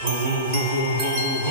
Oh. oh,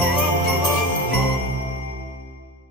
oh, oh